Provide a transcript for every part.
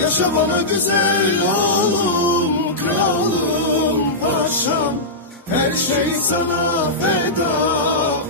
Yaşamama güzel oğlum, kralım, paşam. Her şey sana feda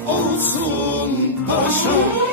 olsun paşam.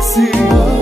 see.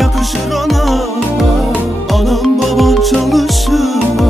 yakışır ana Anam baban çalışır.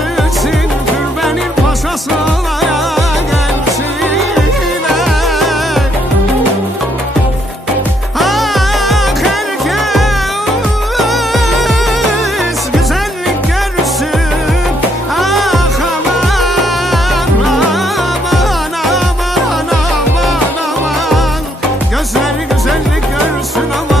güzellik görsün ama